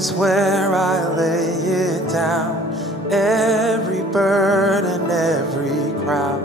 is where I lay it down. Every burden, every crown.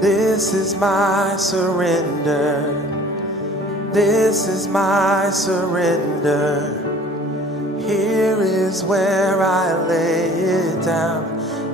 This is my surrender. This is my surrender. Here is where I lay it down.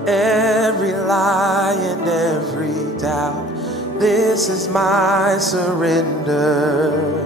Every lie and every doubt. This is my surrender.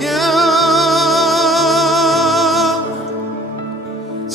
you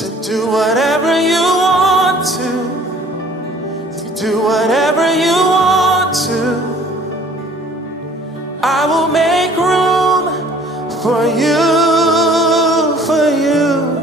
to do whatever you want to, to do whatever you want to. I will make room for you, for you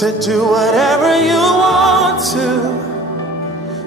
to do whatever you want to,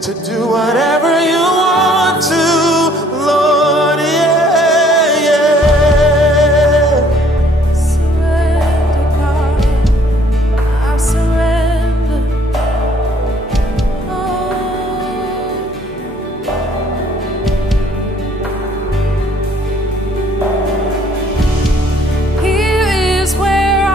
to do whatever you want.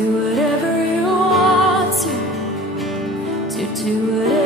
do whatever you want to, to do whatever.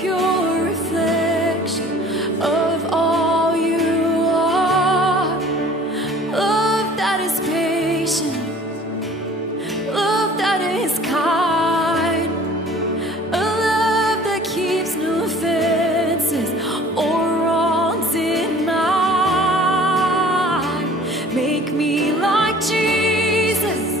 Make me like Jesus.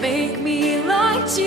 Make me like Jesus.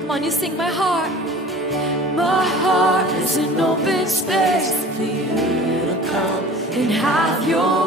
Come on, you sing my heart. My heart is an open space for you to come and have your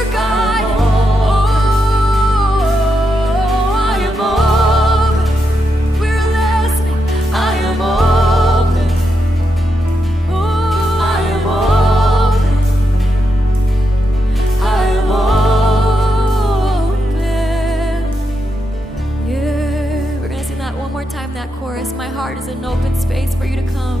My heart is an open space for you to come.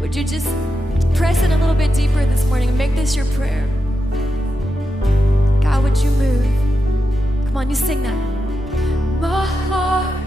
Would you just press in a little bit deeper this morning and make this your prayer? God, would you move? Come on, you sing that. My heart.